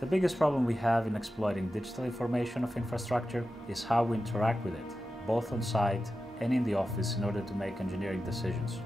The biggest problem we have in exploiting digital information of infrastructure is how we interact with it, both on site and in the office in order to make engineering decisions.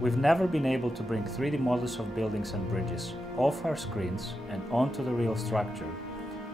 We've never been able to bring 3D models of buildings and bridges off our screens and onto the real structure,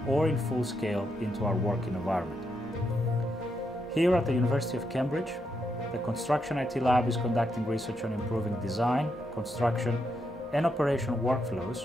or in full scale into our working environment. Here at the University of Cambridge, the Construction IT Lab is conducting research on improving design, construction, and operation workflows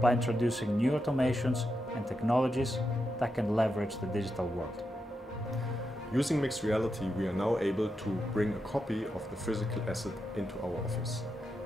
by introducing new automations and technologies that can leverage the digital world. Using mixed reality, we are now able to bring a copy of the physical asset into our office.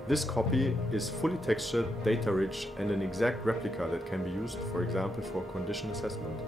This copy is fully textured, data rich, and an exact replica that can be used, for example, for condition assessment.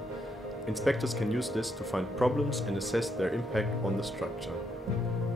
Inspectors can use this to find problems and assess their impact on the structure.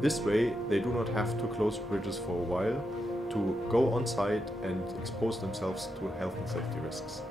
This way, they do not have to close bridges for a while, to go on site and expose themselves to health and safety risks.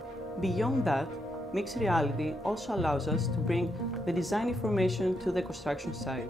Beyond that, mixed reality also allows us to bring the design information to the construction site.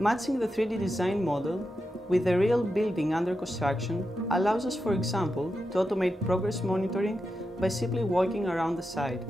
Matching the 3D design model with the real building under construction allows us, for example, to automate progress monitoring by simply walking around the site.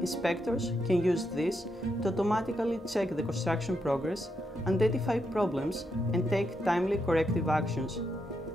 Inspectors can use this to automatically check the construction progress, identify problems, and take timely corrective actions.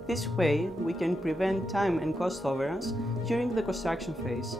This way, we can prevent time and cost overruns during the construction phase.